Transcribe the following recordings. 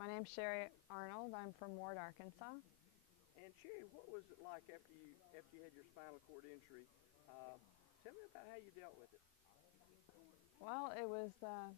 My name's Cheri Arnold. I'm from Ward, Arkansas. And Sherry, what was it like after you after you had your spinal cord injury? Uh, tell me about how you dealt with it. Well, it was uh,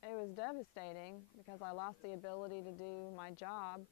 it was devastating because I lost the ability to do my job.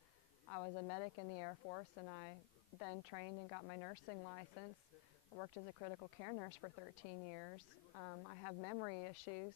I was a medic in the Air Force, and I then trained and got my nursing license. I worked as a critical care nurse for 13 years. Um, I have memory issues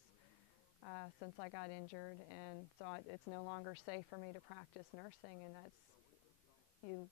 uh, since I got injured, and so I, it's no longer safe for me to practice nursing, and that's you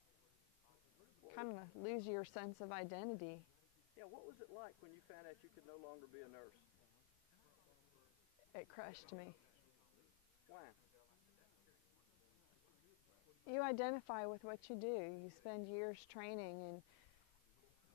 kind of lose your sense of identity. Yeah, what was it like when you found out you could no longer be a nurse? It crushed me. Why? You identify with what you do. You spend years training, and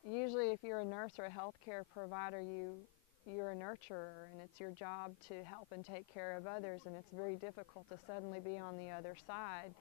usually, if you're a nurse or a healthcare provider, you you're a nurturer, and it's your job to help and take care of others. And it's very difficult to suddenly be on the other side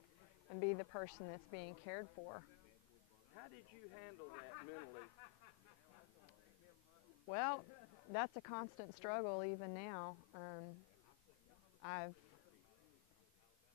and be the person that's being cared for. How did you handle that mentally? Well, that's a constant struggle even now. Um, I've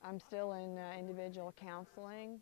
I'm still in uh, individual counseling.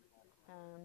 Um,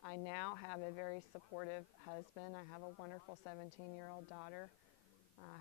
I now have a very supportive husband. I have a wonderful 17-year-old daughter.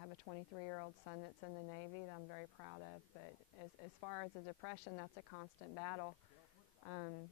Have a 23-year-old son that's in the Navy that I'm very proud of. But as, as far as the depression, that's a constant battle. Um,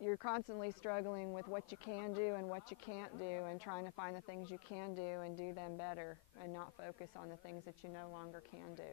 you're constantly struggling with what you can do and what you can't do and trying to find the things you can do and do them better and not focus on the things that you no longer can do.